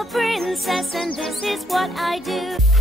a princess and this is what I do.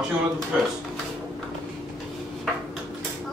What you wanna do first?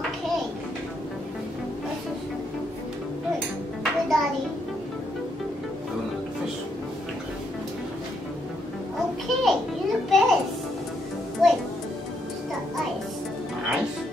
Okay. Daddy. What you wanna do first? Okay, you're the best. Wait, it's the ice. Nice.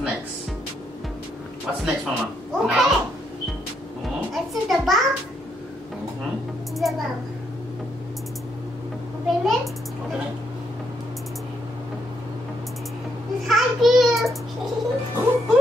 Next? What's next, Mama? Okay. Now? Mm-hmm. It's in the box. Mm-hmm. The box. Open it. Okay. Thank you.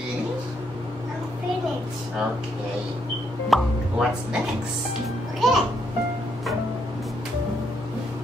Finish? I'm finished. Okay. What's next? Okay.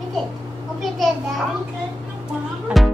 Open it. Open it, Daddy. Okay.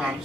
Mhm.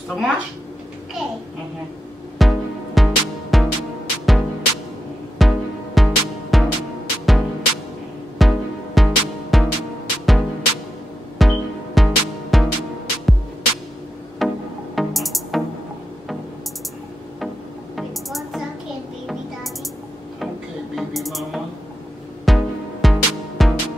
Okay, baby mama.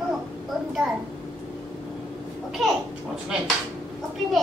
Oh, I'm done. What's next? open it.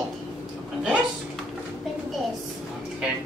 Open this? Open this. Okay.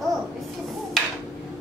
Oh, this is.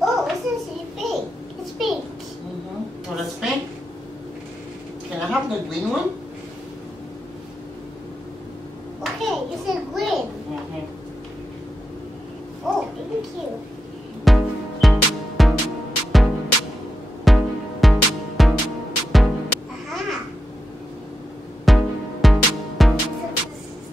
Oh, this is pink. It's pink. Mm-hmm. Oh, that's pink? Can I have the green one?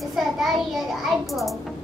It's a daddy and I blow.